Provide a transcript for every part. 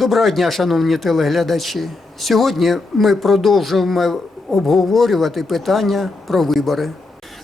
Доброго дня, шановні телеглядачі. Сьогодні ми продовжуємо обговорювати питання про вибори.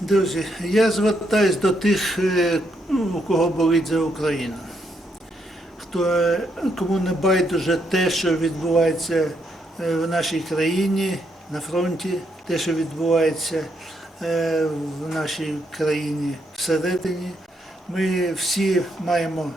Друзі, я звертаюсь до тих, е, ну, у кого болить за Україну. Хто, е, кому не байдуже те, що відбувається е, в нашій країні, на фронті, те, що відбувається в нашій країні всередині. Ми всі маємо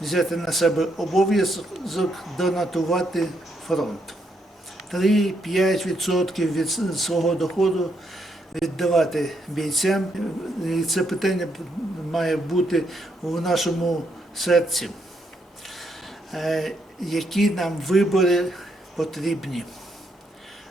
взяти на себе обов'язок донатувати фронт. 3-5% від свого доходу віддавати бійцям. І це питання має бути в нашому серці. Е, Які нам вибори потрібні?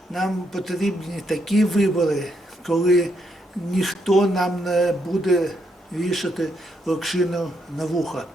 Нам потрібні такі вибори, коли ніхто нам не буде вішати локшину на вуха.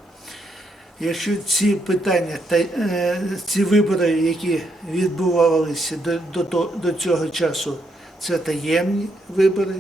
Якщо ці питання та е, ці вибори, які відбувалися до, до, до цього часу, це таємні вибори,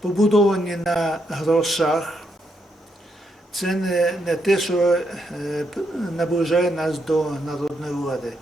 побудовані на грошах, це не, не те, що е, наближає нас до народної влади.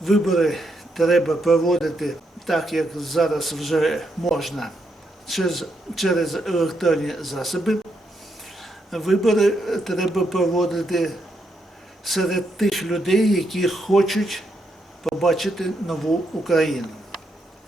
Вибори треба проводити так, як зараз вже можна, через, через електронні засоби. Вибори треба проводити серед тих людей, які хочуть побачити нову Україну.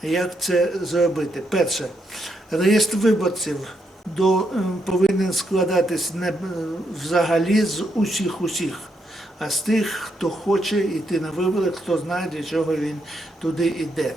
Як це зробити? Перше, реєстр виборців до, е, повинен складатись не е, взагалі з усіх усіх, а з тих, хто хоче йти на вибори, хто знає, для чого він туди йде.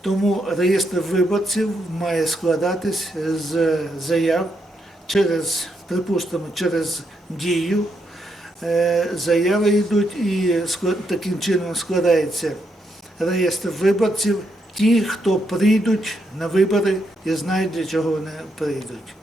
Тому реєстр виборців має складатись з заяв через, припустимо, через дію. Е, Заяви йдуть і таким чином складається реєстр виборців, ті, хто прийдуть на вибори і знають, для чого вони прийдуть.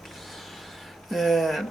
Е,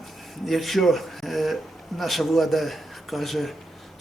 Якщо е, наша влада каже,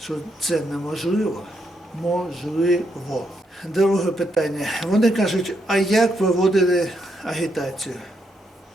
що це неможливо, можливо. Друге питання. Вони кажуть, а як проводили агітацію?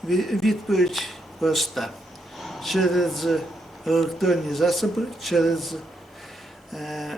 Відповідь проста. Через електронні засоби, через е,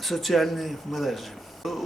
соціальні мережі.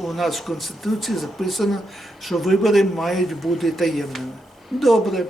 У нас в Конституції записано, що вибори мають бути таємними. Добре,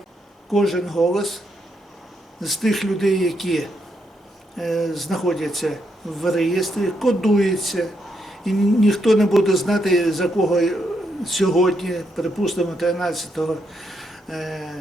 кожен голос з тих людей, які е, знаходяться в реєстрі, кодується, і ніхто не буде знати, за кого сьогодні, припустимо, 13 е,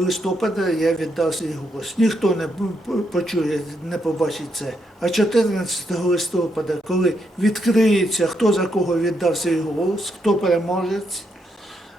листопада я віддав свій голос. Ніхто не почує, не побачить це. А 14 листопада, коли відкриється, хто за кого віддав свій голос, хто переможець,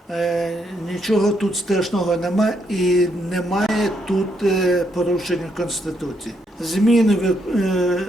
е, нічого тут страшного немає і немає тут е, порушення Конституції. Зміни в е,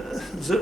за-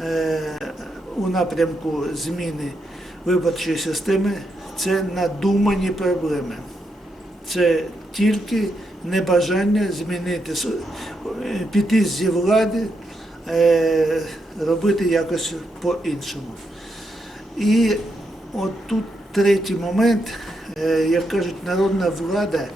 е, у напрямку зміни виборчої системи це надумані проблеми. Це тільки небажання змінити піти зі влади, е, робити якось по-іншому. І от тут третій момент, е, як кажуть, народна влада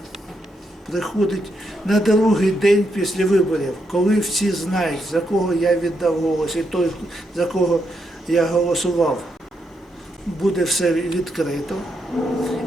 приходить на другий день після виборів, коли всі знають, за кого я віддав голос, і той, за кого я голосував, буде все відкрито.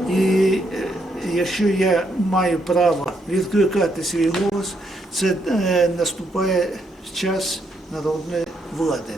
І е, якщо я маю право відкликати свій голос, це е, наступає час народної влади.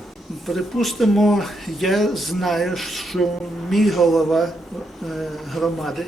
Припустимо, я знаю, що мій голова е, громади,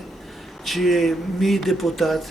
чи мій депутат,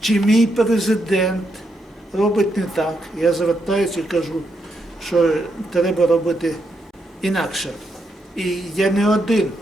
чи мій президент робить не так. Я звертаюся і кажу, що треба робити інакше. І я не один,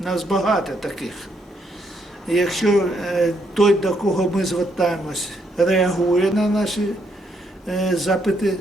нас багато таких. Якщо е, той, до кого ми звертаємось, реагує на наші е, запити,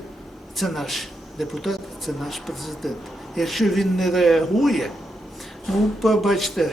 це наш депутат, це наш президент. Якщо він не реагує, ну, побачте,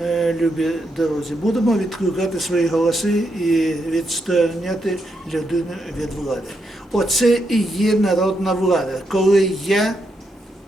е, любі друзі, будемо відкликати свої голоси і відстояти людину від влади. Оце і є народна влада, коли я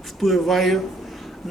впливаю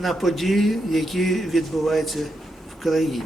на події, які відбуваються в країні.